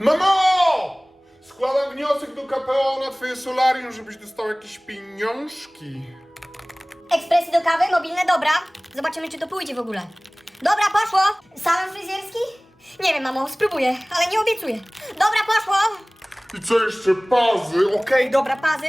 Mamo! Składam wniosek do KPO na twoje solarium, żebyś dostał jakieś pieniążki. Ekspresy do kawy, mobilne, dobra. Zobaczymy, czy to pójdzie w ogóle. Dobra, poszło. Salon fryzjerski? Nie wiem, mamo, spróbuję, ale nie obiecuję. Dobra, poszło. I co jeszcze, pazy? Okej, dobra, pazy.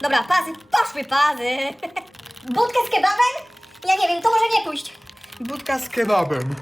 Dobra, pazy, poszły pazy. Budkę z kebabem? Ja nie wiem, to może nie pójść. Budka z kebabem.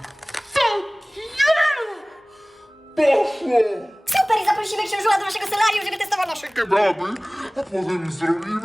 Poszło! Super, i zaprosimy księżula do naszego solarium, żeby testował nasze... Kebaby, a potem zrobimy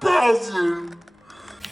pazy.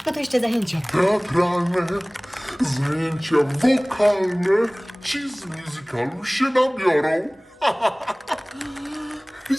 No to jeszcze zajęcia. Teatralne, zajęcia wokalne, ci z musicalu się nabiorą.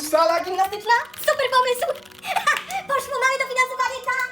Sala gimnastyczna? Super pomysł! Poszło, mamy dofinansowanie, tak!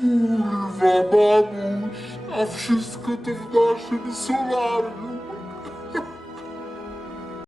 Kurwa, mamuś, a wszystko to w naszym solarium.